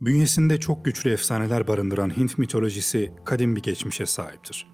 Bünyesinde çok güçlü efsaneler barındıran Hint mitolojisi kadim bir geçmişe sahiptir.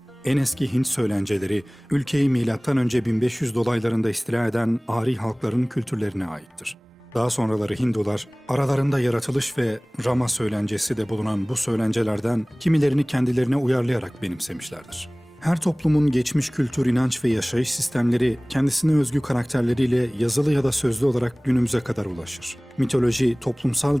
En eski Hint söylenceleri ülkeyi M.Ö. 1500 dolaylarında istila eden Ari halkların kültürlerine aittir. Daha sonraları Hindular aralarında yaratılış ve Rama söylencesi de bulunan bu söylencelerden kimilerini kendilerine uyarlayarak benimsemişlerdir. Her toplumun geçmiş kültür, inanç ve yaşayış sistemleri kendisine özgü karakterleriyle yazılı ya da sözlü olarak günümüze kadar ulaşır. Mitoloji, toplumsal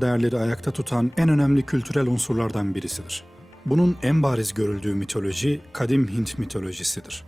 değerleri ayakta tutan en önemli kültürel unsurlardan birisidir. Bunun en bariz görüldüğü mitoloji, kadim Hint mitolojisidir.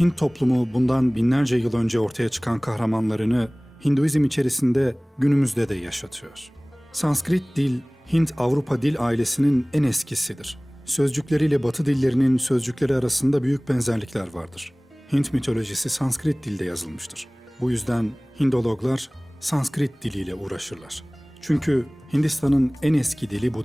Hint toplumu bundan binlerce yıl önce ortaya çıkan kahramanlarını Hinduizm içerisinde günümüzde de yaşatıyor. Sanskrit dil, Hint-Avrupa dil ailesinin en eskisidir. Sözcükleriyle Batı dillerinin sözcükleri arasında büyük benzerlikler vardır. Hint mitolojisi Sanskrit dilde yazılmıştır. Bu yüzden Hindologlar Sanskrit diliyle uğraşırlar. Çünkü Hindistan'ın en eski dili bu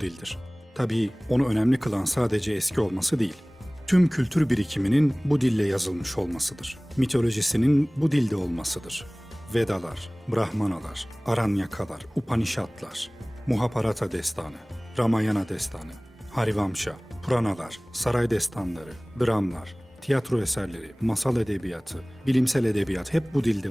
dildir. Tabii onu önemli kılan sadece eski olması değil. Tüm kültür birikiminin bu dille yazılmış olmasıdır. Mitolojisinin bu dilde olmasıdır. Vedalar, Brahmanalar, Aranyakalar, Upanishadlar, Muhaparata destanı, Ramayana destanı, Harivamsha, Puranalar, saray destanları, dramlar, tiyatro eserleri, masal edebiyatı, bilimsel edebiyat hep bu dilde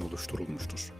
oluşturulmuştur.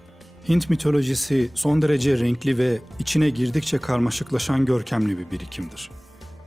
Hint mitolojisi son derece renkli ve içine girdikçe karmaşıklaşan görkemli bir birikimdir.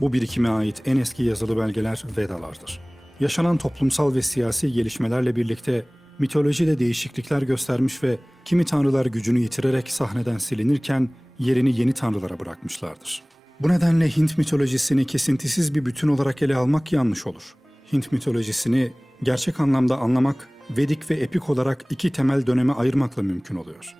Bu birikime ait en eski yazılı belgeler Vedalardır. Yaşanan toplumsal ve siyasi gelişmelerle birlikte mitolojide değişiklikler göstermiş ve kimi tanrılar gücünü yitirerek sahneden silinirken yerini yeni tanrılara bırakmışlardır. Bu nedenle Hint mitolojisini kesintisiz bir bütün olarak ele almak yanlış olur. Hint mitolojisini gerçek anlamda anlamak, Vedik ve epik olarak iki temel döneme ayırmakla mümkün oluyor.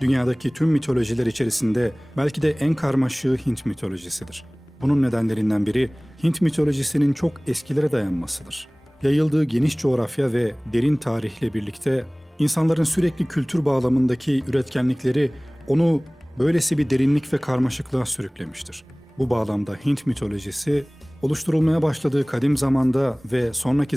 Dünyadaki tüm mitolojiler içerisinde belki de en karmaşığı Hint mitolojisidir. Bunun nedenlerinden biri Hint mitolojisinin çok eskilere dayanmasıdır. Yayıldığı geniş coğrafya ve derin tarihle birlikte insanların sürekli kültür bağlamındaki üretkenlikleri onu böylesi bir derinlik ve karmaşıklığa sürüklemiştir. Bu bağlamda Hint mitolojisi oluşturulmaya başladığı kadim zamanda ve sonraki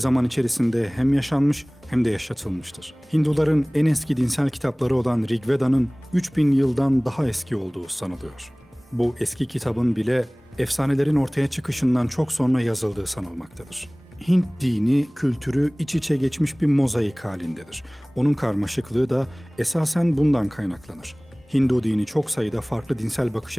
zaman içerisinde hem yaşanmış hem de yaşatılmıştır. Hinduların en eski dinsel kitapları olan Rig Veda'nın 3000 yıldan daha eski olduğu sanılıyor. Bu eski kitabın bile efsanelerin ortaya çıkışından çok sonra yazıldığı sanılmaktadır. Hint dini, kültürü iç içe geçmiş bir mozaik halindedir. Onun karmaşıklığı da esasen bundan kaynaklanır. Hindu dini çok sayıda farklı dinsel bakış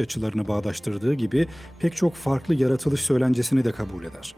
açılarını bağdaştırdığı gibi pek çok farklı yaratılış söylencesini de kabul eder.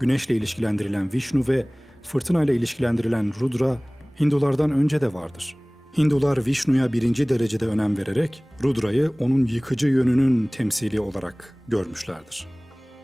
Güneşle ilişkilendirilen Vishnu ve fırtınayla ilişkilendirilen Rudra Hindulardan önce de vardır. Hindular Vishnu'ya birinci derecede önem vererek Rudra'yı onun yıkıcı yönünün temsili olarak görmüşlerdir.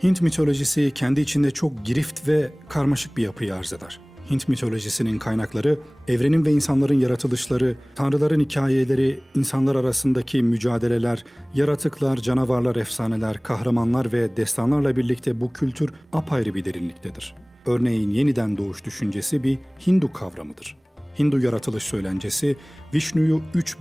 Hint mitolojisi kendi içinde çok girift ve karmaşık bir yapıyı arz eder. Hint mitolojisinin kaynakları, evrenin ve insanların yaratılışları, tanrıların hikayeleri, insanlar arasındaki mücadeleler, yaratıklar, canavarlar, efsaneler, kahramanlar ve destanlarla birlikte bu kültür apayrı bir derinliktedir. Örneğin yeniden doğuş düşüncesi bir Hindu kavramıdır. Hindu yaratılış söylencesi Vishnu'yu üç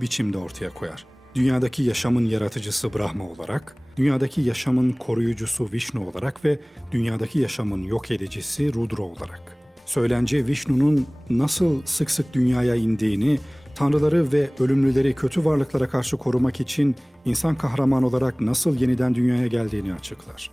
biçimde ortaya koyar. Dünyadaki yaşamın yaratıcısı Brahma olarak, dünyadaki yaşamın koruyucusu Vishnu olarak ve dünyadaki yaşamın yok edicisi Rudra olarak. Söylence Vishnu'nun nasıl sık sık dünyaya indiğini, tanrıları ve ölümlüleri kötü varlıklara karşı korumak için insan kahraman olarak nasıl yeniden dünyaya geldiğini açıklar.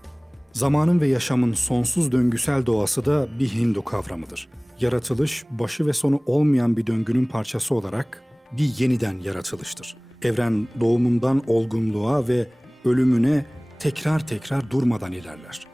Zamanın ve yaşamın sonsuz döngüsel doğası da bir Hindu kavramıdır. Yaratılış, başı ve sonu olmayan bir döngünün parçası olarak bir yeniden yaratılıştır. Evren doğumundan olgunluğa ve ölümüne tekrar tekrar durmadan ilerler.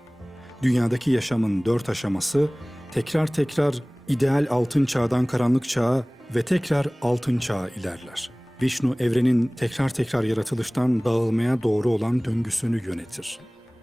Dünyadaki yaşamın dört aşaması tekrar tekrar ideal altın çağdan karanlık çağa ve tekrar altın çağa ilerler. Vishnu evrenin tekrar tekrar yaratılıştan dağılmaya doğru olan döngüsünü yönetir.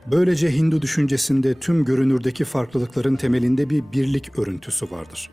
Böylece Hindu düşüncesinde tüm görünürdeki farklılıkların temelinde bir birlik örüntüsü vardır.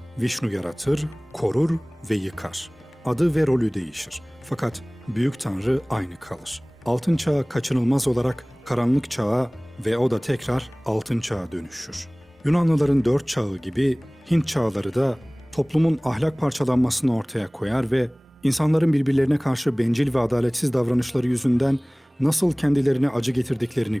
Vishnu yaratır, korur ve yıkar. Adı ve rolü değişir. Fakat Büyük Tanrı aynı kalır. Altın çağı kaçınılmaz olarak karanlık çağa ve o da tekrar altın çağa dönüşür. Yunanlıların dört çağı gibi Hint çağları da toplumun ahlak parçalanmasını ortaya koyar ve insanların birbirlerine karşı bencil ve adaletsiz davranışları yüzünden nasıl kendilerine acı getirdiklerini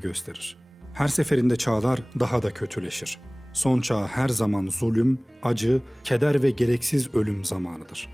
gösterir. Her seferinde çağlar daha da kötüleşir. Son çağ her zaman zulüm, acı, keder ve gereksiz ölüm zamanıdır.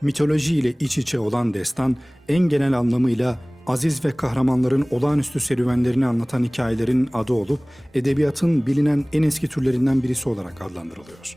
Mitoloji ile iç içe olan destan en genel anlamıyla aziz ve kahramanların olağanüstü serüvenlerini anlatan hikayelerin adı olup edebiyatın bilinen en eski türlerinden birisi olarak adlandırılıyor.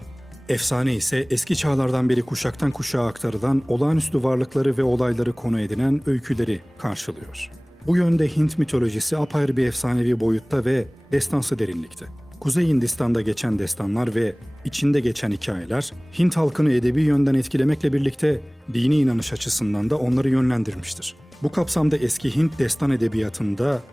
Efsane ise eski çağlardan beri kuşaktan kuşağa aktarılan olağanüstü varlıkları ve olayları konu edinen öyküleri karşılıyor. Bu yönde Hint mitolojisi apayrı bir efsanevi boyutta ve destansı derinlikte. Kuzey Hindistan'da geçen destanlar ve içinde geçen hikayeler Hint halkını edebi yönden etkilemekle birlikte dini inanış açısından da onları yönlendirmiştir. Bu kapsamda eski Hint destan edebiyatında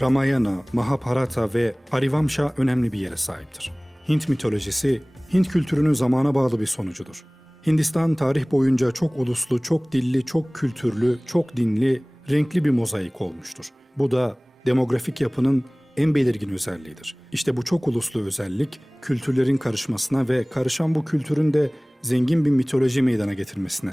Ramayana, Mahabharata ve Harivamsha önemli bir yere sahiptir. Hint mitolojisi Hint kültürünün zamana bağlı bir sonucudur. Hindistan tarih boyunca çok uluslu, çok dilli, çok kültürlü, çok dinli, renkli bir mozaik olmuştur. Bu da demografik yapının en belirgin özelliğidir. İşte bu çok uluslu özellik kültürlerin karışmasına ve karışan bu kültürün de zengin bir mitoloji meydana getirmesine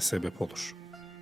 sebep olur.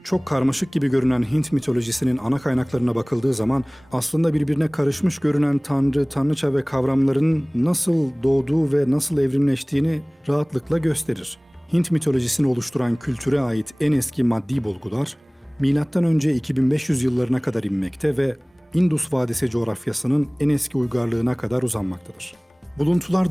Çok karmaşık gibi görünen Hint mitolojisinin ana kaynaklarına bakıldığı zaman aslında birbirine karışmış görünen tanrı, tanrıça ve kavramların nasıl doğduğu ve nasıl evrimleştiğini rahatlıkla gösterir. Hint mitolojisini oluşturan kültüre ait en eski maddi bulgular M.Ö. 2500 yıllarına kadar inmekte ve Indus Vadisi coğrafyasının en eski uygarlığına kadar uzanmaktadır. Buluntular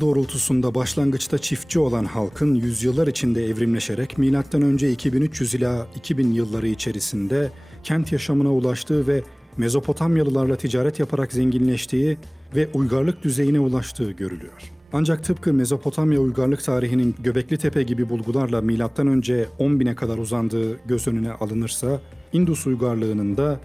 doğrultusunda başlangıçta çiftçi olan halkın yüzyıllar içinde evrimleşerek M.Ö. 2300 ila 2000 yılları içerisinde kent yaşamına ulaştığı ve Mezopotamyalılarla ticaret yaparak zenginleştiği ve uygarlık düzeyine ulaştığı görülüyor. Ancak tıpkı Mezopotamya uygarlık tarihinin Göbekli Tepe gibi bulgularla M.Ö. 10.000'e kadar uzandığı göz önüne alınırsa, Indus uygarlığının da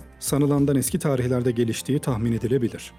sanılandan eski tarihlerde geliştiği tahmin edilebilir.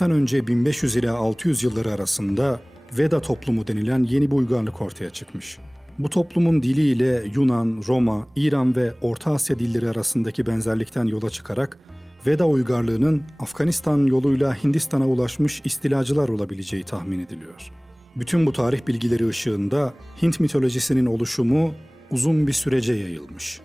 Önce 1500 ila 600 yılları arasında Veda toplumu denilen yeni bir uygarlık ortaya çıkmış. Bu toplumun diliyle Yunan, Roma, İran ve Orta Asya dilleri arasındaki benzerlikten yola çıkarak Veda uygarlığının Afganistan yoluyla Hindistan'a ulaşmış istilacılar olabileceği tahmin ediliyor. Bütün bu tarih bilgileri ışığında Hint mitolojisinin oluşumu uzun bir sürece yayılmış.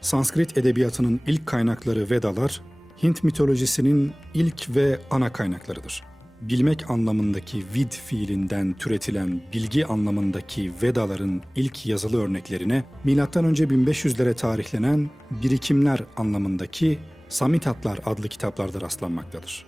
Sanskrit edebiyatının ilk kaynakları Vedalar, Hint mitolojisinin ilk ve ana kaynaklarıdır. Bilmek anlamındaki vid fiilinden türetilen bilgi anlamındaki Vedaların ilk yazılı örneklerine M.Ö. 1500'lere tarihlenen birikimler anlamındaki Samitatlar adlı kitaplarda rastlanmaktadır.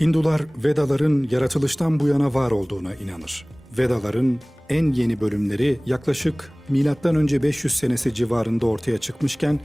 Hindular Vedaların yaratılıştan bu yana var olduğuna inanır. Vedaların en yeni bölümleri yaklaşık M.Ö. 500 senesi civarında ortaya çıkmışken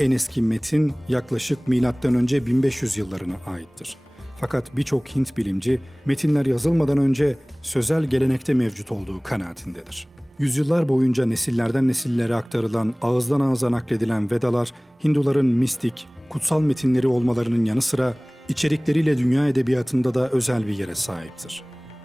en eski metin yaklaşık M.Ö. 1500 yıllarına aittir. Fakat birçok Hint bilimci metinler yazılmadan önce sözel gelenekte mevcut olduğu kanaatindedir. Yüzyıllar boyunca nesillerden nesillere aktarılan, ağızdan ağza nakledilen Vedalar, Hinduların mistik, kutsal metinleri olmalarının yanı sıra içerikleriyle dünya edebiyatında da özel bir yere sahiptir.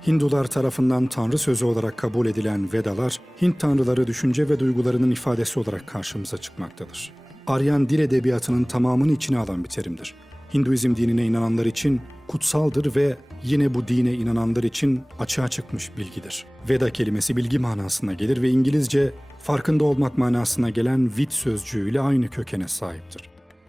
Hindular tarafından tanrı sözü olarak kabul edilen Vedalar, Hint tanrıları düşünce ve duygularının ifadesi olarak karşımıza çıkmaktadır. Aryan dil edebiyatının tamamını içine alan bir terimdir. Hinduizm dinine inananlar için kutsaldır ve yine bu dine inananlar için açığa çıkmış bilgidir. Veda kelimesi bilgi manasına gelir ve İngilizce farkında olmak manasına gelen vid sözcüğüyle aynı kökene sahiptir.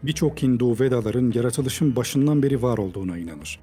Birçok Hindu Vedaların yaratılışın başından beri var olduğuna inanır.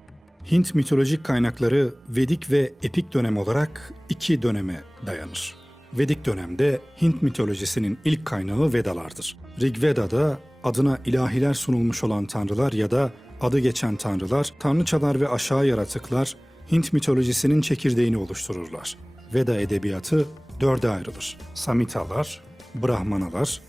Hint mitolojik kaynakları Vedik ve Epik dönem olarak iki döneme dayanır. Vedik dönemde Hint mitolojisinin ilk kaynağı Vedalardır. Rig Veda'da adına ilahiler sunulmuş olan tanrılar ya da adı geçen tanrılar, tanrıçalar ve aşağı yaratıklar Hint mitolojisinin çekirdeğini oluştururlar. Veda edebiyatı dörde ayrılır. Samitalar, Brahmanalar,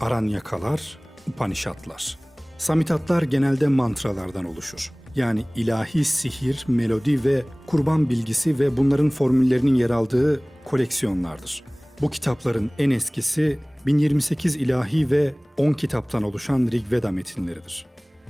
Aranyakalar, Upanishadlar. Samitatlar genelde mantralardan oluşur. Yani ilahi sihir, melodi ve kurban bilgisi ve bunların formüllerinin yer aldığı koleksiyonlardır. Bu kitapların en eskisi 1028 ilahi ve 10 kitaptan oluşan Rig metinleridir.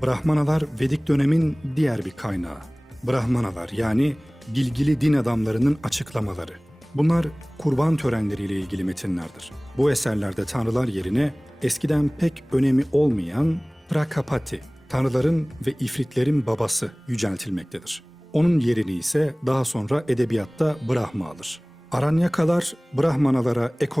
Brahmanalar Vedik dönemin diğer bir kaynağı. Brahmanalar yani bilgili din adamlarının açıklamaları. Bunlar kurban törenleriyle ilgili metinlerdir. Bu eserlerde tanrılar yerine eskiden pek önemi olmayan Prakapati, tanrıların ve ifritlerin babası yüceltilmektedir. Onun yerini ise daha sonra edebiyatta Brahma alır. Aranyakalar, Brahmanalara ek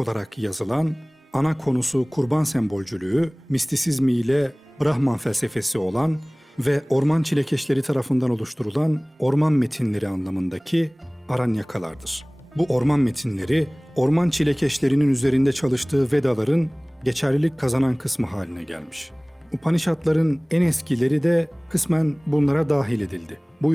olarak yazılan, ana konusu kurban sembolcülüğü, mistisizmi ile Brahman felsefesi olan ve orman çilekeşleri tarafından oluşturulan orman metinleri anlamındaki Aranyakalardır. Bu orman metinleri, orman çilekeşlerinin üzerinde çalıştığı Vedaların geçerlilik kazanan kısmı haline gelmiş. Upanishadların en eskileri de kısmen bunlara dahil edildi. Bu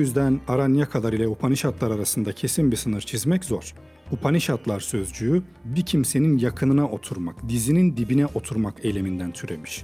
yüzden Aranyakalar ile Upanishadlar arasında kesin bir sınır çizmek zor. Upanishadlar sözcüğü bir kimsenin yakınına oturmak, dizinin dibine oturmak eyleminden türemiş.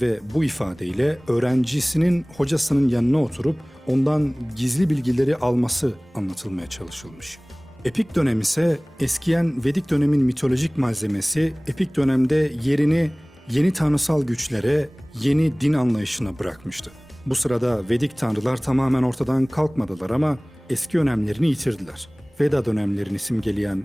Ve bu ifadeyle öğrencisinin hocasının yanına oturup ondan gizli bilgileri alması anlatılmaya çalışılmış. Epik dönem ise eskiyen Vedik dönemin mitolojik malzemesi epik dönemde yerini yeni tanrısal güçlere, yeni din anlayışına bırakmıştı. Bu sırada Vedik tanrılar tamamen ortadan kalkmadılar ama eski önemlerini yitirdiler. Veda dönemlerini simgeleyen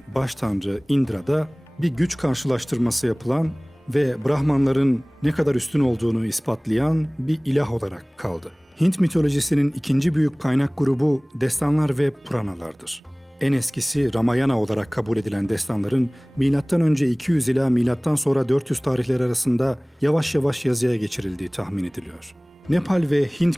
baş tanrı Indra da bir güç karşılaştırması yapılan ve Brahmanların ne kadar üstün olduğunu ispatlayan bir ilah olarak kaldı. Hint mitolojisinin ikinci büyük kaynak grubu destanlar ve puranalardır. En eskisi Ramayana olarak kabul edilen destanların M.Ö. 200 ila sonra 400 tarihleri arasında yavaş yavaş yazıya geçirildiği tahmin ediliyor. Nepal ve Hint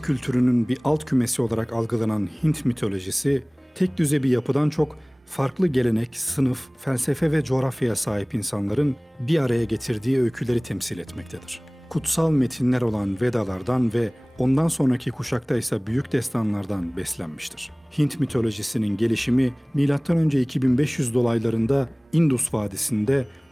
kültürünün bir alt kümesi olarak algılanan Hint mitolojisi tek düze bir yapıdan çok farklı gelenek, sınıf, felsefe ve coğrafyaya sahip insanların bir araya getirdiği öyküleri temsil etmektedir. Kutsal metinler olan Vedalardan ve ondan sonraki kuşakta ise büyük destanlardan beslenmiştir. Hint mitolojisinin gelişimi M.Ö. 2500 dolaylarında Indus Vadisi'nde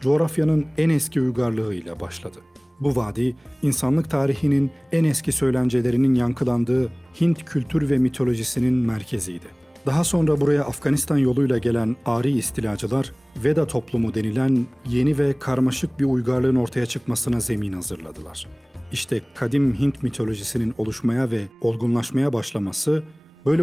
coğrafyanın en eski uygarlığıyla başladı. Bu vadi, insanlık tarihinin en eski söylencelerinin yankılandığı Hint kültür ve mitolojisinin merkeziydi. Daha sonra buraya Afganistan yoluyla gelen Ari istilacılar, Veda toplumu denilen yeni ve karmaşık bir uygarlığın ortaya çıkmasına zemin hazırladılar. İşte kadim Hint mitolojisinin oluşmaya ve olgunlaşmaya başlaması böyle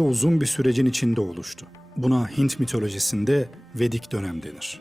uzun bir sürecin içinde oluştu. Buna Hint mitolojisinde Vedik dönem denir.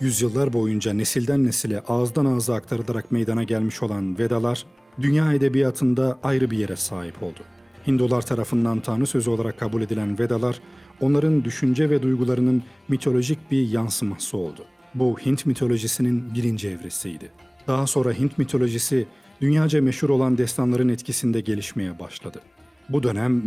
Yüzyıllar boyunca nesilden nesile ağızdan ağza aktarılarak meydana gelmiş olan Vedalar, dünya edebiyatında ayrı bir yere sahip oldu. Hindular tarafından tanrı sözü olarak kabul edilen Vedalar, onların düşünce ve duygularının mitolojik bir yansıması oldu. Bu Hint mitolojisinin birinci evresiydi. Daha sonra Hint mitolojisi dünyaca meşhur olan destanların etkisinde gelişmeye başladı. Bu dönem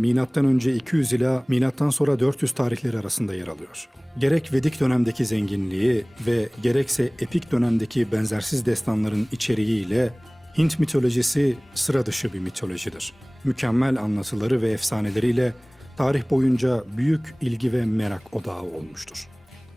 M.Ö. 200 ila M.Ö. sonra 400 tarihleri arasında yer alıyor. Gerek Vedik dönemdeki zenginliği ve gerekse epik dönemdeki benzersiz destanların içeriğiyle Hint mitolojisi sıra dışı bir mitolojidir. Mükemmel anlatıları ve efsaneleriyle tarih boyunca büyük ilgi ve merak odağı olmuştur.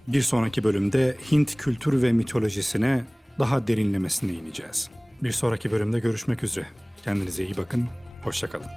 Bir sonraki bölümde Hint kültür ve mitolojisine daha derinlemesine ineceğiz. Bir sonraki bölümde görüşmek üzere. Kendinize iyi bakın, hoşçakalın.